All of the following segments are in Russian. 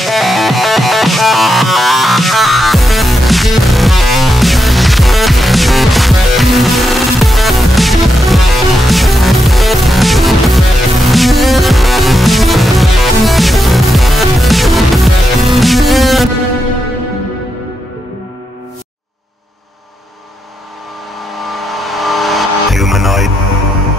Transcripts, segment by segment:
Thank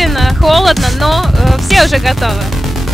ветрено, холодно, но э, все уже готовы.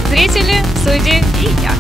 Зрители, судьи и я.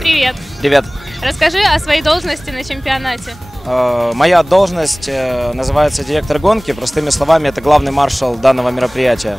Привет. Привет. Расскажи о своей должности на чемпионате. Э, Моя должность э, называется директор гонки. Простыми словами, это главный маршал данного мероприятия.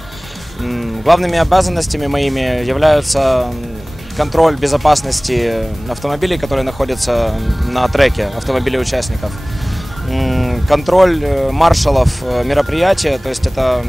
Главными обязанностями моими являются контроль безопасности автомобилей, которые находятся на треке, автомобилей участников. Контроль э, маршалов мероприятия, то есть это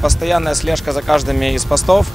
постоянная слежка за каждым из постов,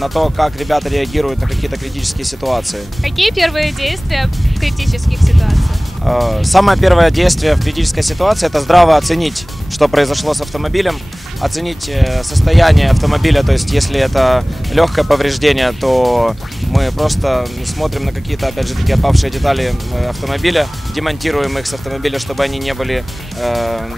на то, как ребята реагируют на какие-то критические ситуации. Какие первые действия в критических ситуациях? Э, Самое первое действие в критической ситуации – это здраво оценить, что произошло с автомобилем, оценить э, состояние автомобиля, то есть если это легкое повреждение, то мы просто смотрим на какие-то, опять же, таки отпавшие детали э, автомобиля, демонтируем их с автомобиля, чтобы они не были э,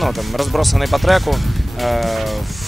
ну, там, разбросаны по треку.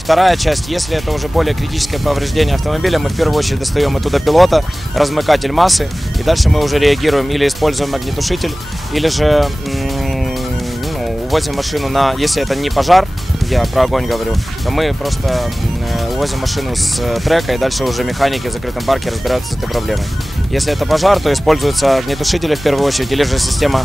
Вторая часть, если это уже более критическое повреждение автомобиля, мы в первую очередь достаем оттуда пилота, размыкатель массы, и дальше мы уже реагируем или используем огнетушитель, или же ну, увозим машину на, если это не пожар, я про огонь говорю, то мы просто э, увозим машину с э, трека, и дальше уже механики в закрытом парке разбираются с этой проблемой. Если это пожар, то используются огнетушители в первую очередь, или же система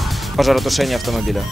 пожаротушения автомобиля.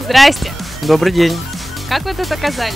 Здрасте. Добрый день. Как вы тут оказались?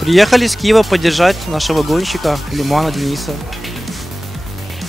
Приехали с Киева поддержать нашего гонщика Лимана Дениса.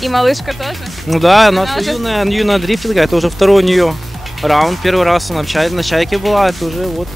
И малышка тоже? Ну да, наша Она уже- юная, юная дрифтинга, это уже второй у нее раунд. Первый раз она на чайке была, это уже вот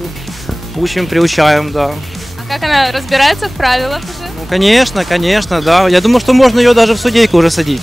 учим, приучаем, да. А как она разбирается в правилах уже? Ну, конечно, конечно, да. Я думаю, что можно ее даже в судейку уже садить.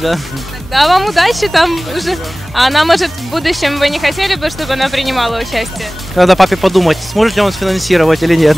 Да. Да, вам удачи там уже. А она, может, в будущем вы не хотели бы, чтобы она принимала участие? Надо папе подумать, сможет ли он сфинансировать или нет.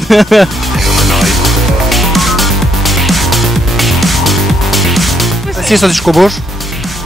Сосисочку будешь?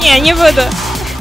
Не, не буду.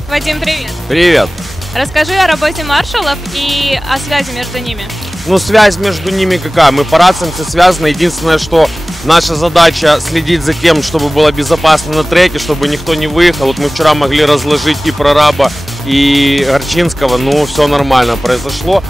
Вадим, привет. Привет. Расскажи о работе маршалов и о связи между ними. Ну, связь между ними какая? Мы по рациям все связаны. Единственное, что наша задача следить за тем, чтобы было безопасно на треке, чтобы никто не выехал. Вот мы вчера могли разложить и прораба, и Горчинского. Ну, все нормально произошло.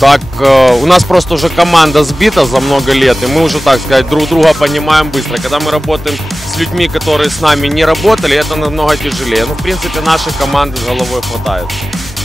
Так, э, у нас просто уже команда сбита за много лет, и мы уже, так сказать, друг друга понимаем быстро. Когда мы работаем с людьми, которые с нами не работали, это намного тяжелее. Ну, в принципе, нашей команды головой хватает.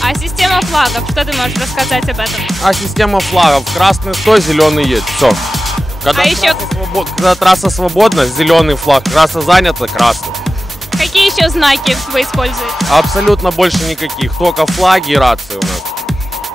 А система флагов, что ты можешь рассказать об этом? А система флагов. Красный стой, зеленый едет. Все. Когда, А еще- трасса свобод- когда трасса свободна, зеленый флаг. Трасса занята, красный. Какие еще знаки вы используете? Абсолютно больше никаких. Только флаги и рации у нас.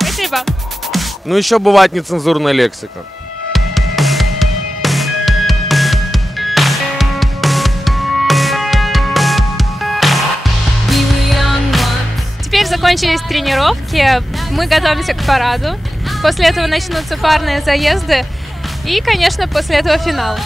Спасибо. Ну, еще бывает нецензурная лексика. Закончились тренировки, мы готовимся к параду. После этого начнутся парные заезды и, конечно, после этого финал.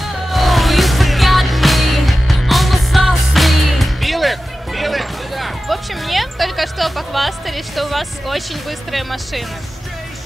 В общем, мне только что похвастались, что у вас очень быстрые машины.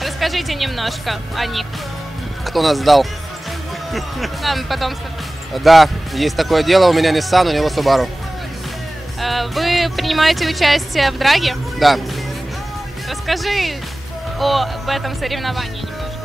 Расскажите немножко о них. Кто нас сдал? Нам потом... Да, есть такое дело, у меня Nissan, у него Subaru. Э, Вы принимаете участие в драге? Да, Расскажи о- об этом соревновании немножко.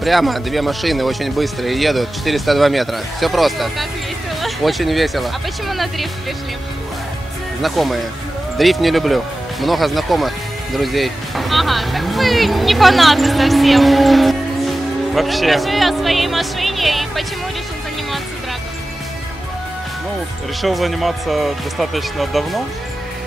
Прямо две машины очень быстрые едут, 402 метра. Все просто, Как весело. очень весело. А почему на дрифт пришли? Знакомые. Дрифт не люблю. Много знакомых, друзей. Ага, так вы не фанаты совсем. Вообще, Расскажи о своей машине и почему решил заниматься дракой. Ну, решил заниматься достаточно давно.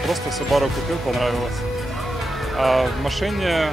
Просто Subaru купил, понравилось. А в машине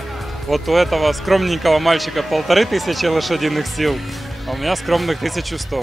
вот у этого скромненького мальчика полторы тысячи лошадиных сил, а у меня скромных 1100.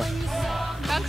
Как?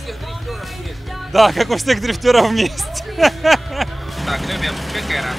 Да, как у всех дрифтеров вместе. Так, любим Бекера,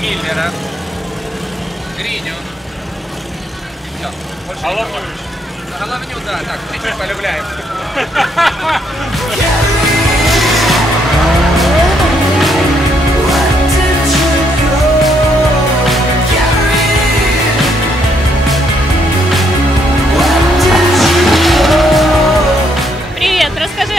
Миллера, Гриню. Головню, да, так, чуть-чуть полюбляем.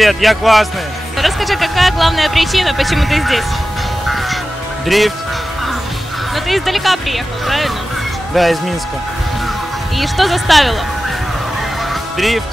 Привет, я классный. Расскажи, какая главная причина, почему ты здесь? Дрифт. Но ты издалека приехал, правильно? Да, из Минска. И что заставило? Дрифт.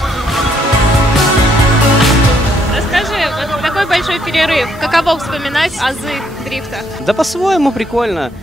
Расскажи, вот такой большой перерыв. Каково вспоминать азы дрифта? Да по-своему прикольно.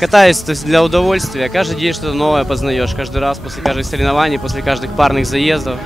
Катаюсь то есть для удовольствия. Каждый день что-то новое познаешь. Каждый раз после каждых соревнований, после каждых парных заездов.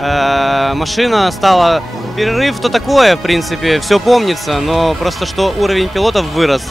Э, Машина стала... Перерыв то такое, в принципе, все помнится, но просто что уровень пилотов вырос.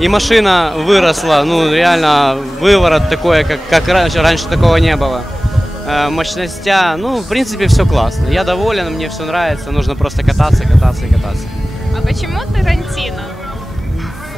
И машина выросла, ну реально выворот такое, как, как раньше, раньше такого не было. Э, Мощностя, ну в принципе все классно. Я доволен, мне все нравится, нужно просто кататься, кататься и кататься. А почему Тарантино?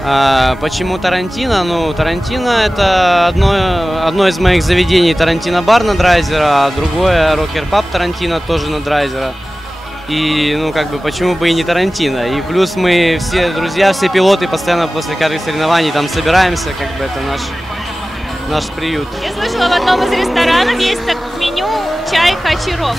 А, почему Тарантино? Ну, Тарантино это одно, одно из моих заведений Тарантино бар на драйзера, а другое Рокер Паб Тарантино тоже на драйзера. И, ну, как бы, почему бы и не Тарантино? И плюс мы все друзья, все пилоты постоянно после каждых соревнований там собираемся, как бы это наш, наш приют. Я слышала, в одном из ресторанов есть так меню чай хачироку.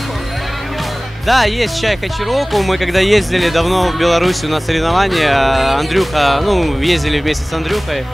Да, есть чай Хачироку. Мы когда ездили давно в Беларусь на соревнования, Андрюха, ну, ездили вместе с Андрюхой.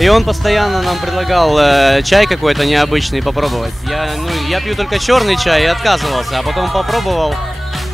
И он постоянно нам предлагал э, чай какой-то необычный попробовать. Я, ну, я пью только черный чай и отказывался, а потом попробовал.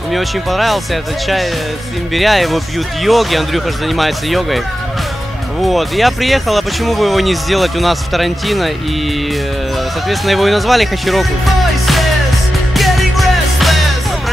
Мне очень понравился этот чай с имбиря, его пьют йоги, Андрюха же занимается йогой. Вот, я приехал, а почему бы его не сделать у нас в Тарантино? И, э, соответственно, его и назвали Хачироку.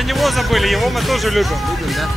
Него забыли, его мы тоже любим.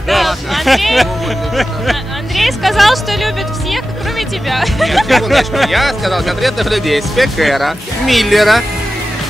Да, Андрей, А- Андрей сказал, что любит всех, кроме тебя. Нет, секундочку, я сказал конкретных людей. Спекера, Миллера.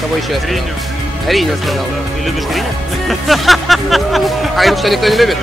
Кого еще я сказал? Гриню. Риню сказал. Ты любишь Гриню? А им что, никто не любит?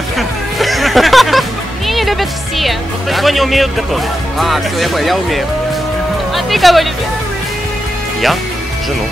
Не любят все. Просто его не умеют готовить. А, все, я понял, я умею. А ты кого любишь? Я? Жену.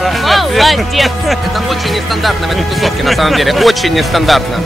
Молодец. Это очень нестандартно в этой тусовке, на самом деле. Очень нестандартно.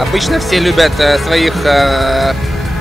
Обычно все любят э, своих э,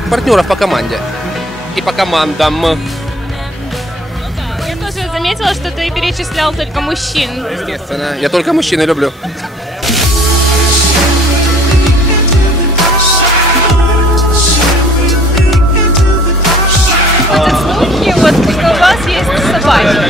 партнеров по команде. И по командам. Я тоже заметила, что ты перечислял только мужчин. Естественно. Я только мужчин и люблю. Собачка.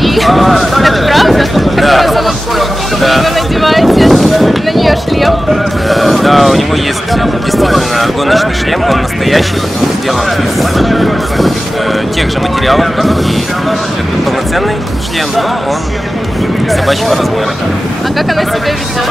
И это правда? Как зовут? Вы надеваете на нее шлем. Да, у него есть действительно гоночный шлем, он настоящий, он сделан из э, тех же материалов, как и полноценный шлем, но он собачьего размера. А как она себя ведет?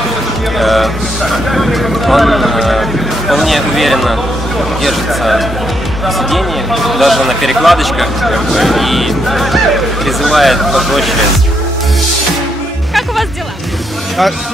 Э, он э, вполне уверенно держится в сидении, даже на перекладочках, и призывает пожестче. Как у вас дела?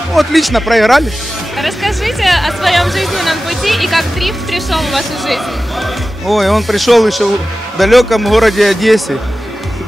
ну, отлично, проиграли. Расскажите о своем жизненном пути и как дрифт пришел в вашу жизнь. Ой, он пришел еще в далеком городе Одессе.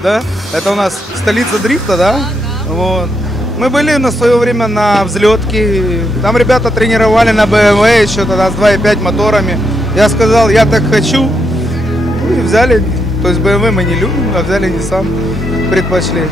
Да? Это у нас столица дрифта, да? Вот. Мы были на свое время на взлетке. Там ребята тренировали на BMW еще тогда с 2.5 моторами. Я сказал, я так хочу. Ну и взяли. То есть BMW мы не любим, а взяли Nissan. Предпочли.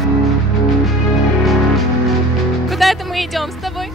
Это идем с тобой?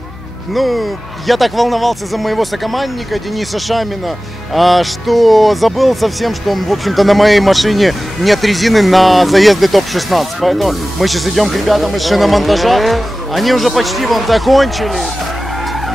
Ну, я так волновался за моего сокомандника Дениса Шамина, а, что забыл совсем, что, в общем-то, на моей машине нет резины на заезды топ-16. Поэтому мы сейчас идем к ребятам из шиномонтажа. Они уже почти вон закончили.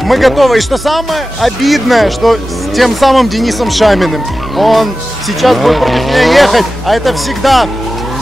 Мы готовы. И что самое обидное, что с тем самым Денисом Шаминым. Он сейчас будет против меня ехать, а это всегда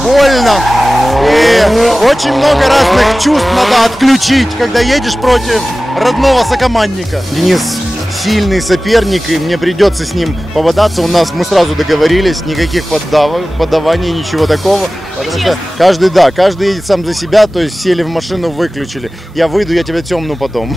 больно. И очень много разных чувств надо отключить, когда едешь против родного сокомандника. Денис сильный соперник, и мне придется с ним поводаться. У нас мы сразу договорились, никаких поддав... поддаваний, ничего такого. Потому что каждый, да, каждый едет сам за себя, то есть сели в машину, выключили. Я выйду, я тебя темну потом.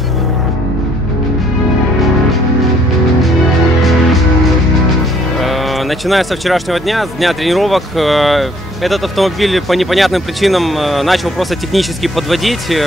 Э, Начиная со вчерашнего дня, с дня тренировок, э, этот автомобиль по непонятным причинам э, начал просто технически подводить. Э,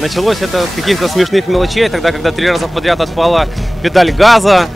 Началось это с каких-то смешных мелочей, тогда, когда три раза подряд отпала педаль газа,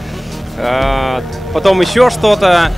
э, потом еще что-то.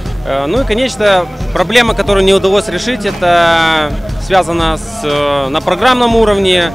Ну и, конечно, проблема, которую не удалось решить, это связано с, на программном уровне.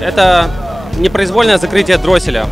Это непроизвольное закрытие дросселя.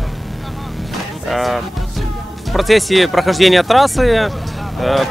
В процессе прохождения трассы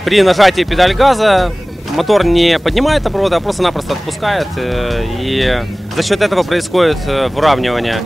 при нажатии педаль газа мотор не поднимает обороты, а просто-напросто отпускает. э, И за счет этого происходит э, выравнивание.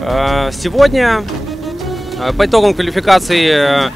Э, Сегодня по итогам квалификации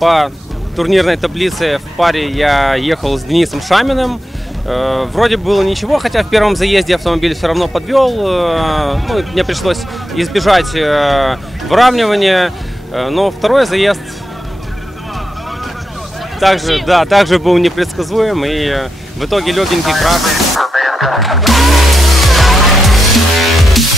по турнирной таблице в паре я ехал с Денисом Шаминым. Вроде было ничего, хотя в первом заезде автомобиль все равно подвел. Ну, мне пришлось избежать выравнивания. Но второй заезд также, да, также был непредсказуем. И э, в итоге легенький крах.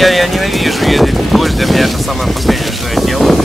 Я, я ненавижу ездить в дождь, для меня это самое последнее, что я делаю.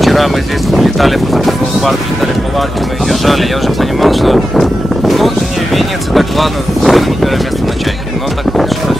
Вчера мы здесь летали по закрытому парку, летали по ларке, мы езжали, я уже понимал, что ну не в Виннице, так ладно, займут первое место на чайке, но так получилось.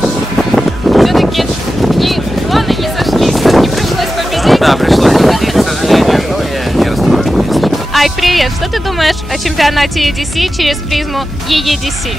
Все-таки и планы не сошлись, не пришлось победить. Да, пришлось победить, к сожалению, но я не расстроен. Айк, привет! Что ты думаешь о чемпионате EDC через призму EEDC?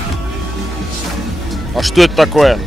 А что это такое?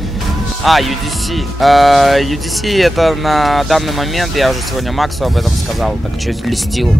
А, UDC. Э, UDC это на данный момент, я уже сегодня Максу об этом сказал, так чуть листил.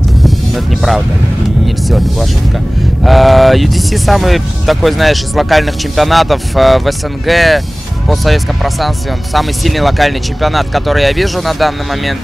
Но это неправда. Не листил, это была шутка. Э, UDC самый такой, знаешь, из локальных чемпионатов э, в СНГ, по советском пространстве, он самый сильный локальный чемпионат, который я вижу на данный момент.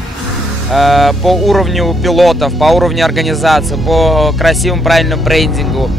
Э, по уровню пилотов, по уровню организации, по красивому правильному брендингу,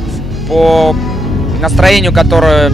по настроению, которое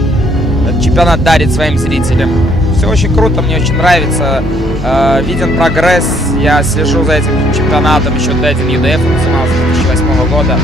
этот чемпионат дарит своим зрителям. Все очень круто, мне очень нравится. Э, виден прогресс. Я слежу за этим чемпионатом еще до этим ЮДФ занимался с 2008 года.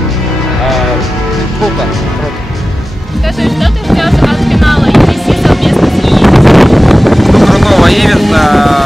Э, круто, круто. Скажи, что ты ждешь от финала EDC совместно с EEDC? крутого ивента,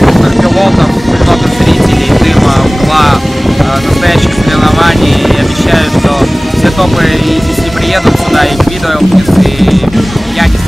крутых пилотов, много зрителей, дыма, угла, э, настоящих соревнований. Обещаю, что все топы и если приедут сюда, и Гвидо Элкнис, и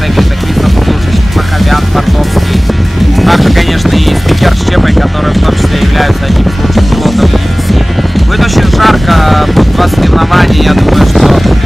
Янис Авита, Кристоф Лужич, Маховян, Портовский. Также, конечно, и спикер Щепой, которые в том числе являются одним из лучших пилотов EDC. Будет очень жарко, будут два соревнования. Я думаю, что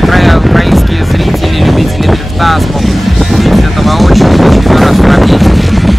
укра- украинские зрители, любители дрифта смогут увидеть этого очень-очень раз сравнить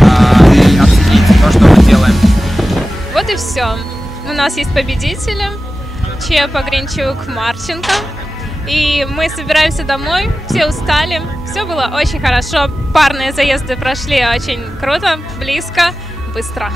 а, и оценить то, что мы делаем. Вот и все. У нас есть победители. Чепа, Гринчук, Марченко. И мы собираемся домой, все устали. Все было очень хорошо. Парные заезды прошли очень круто, близко, быстро.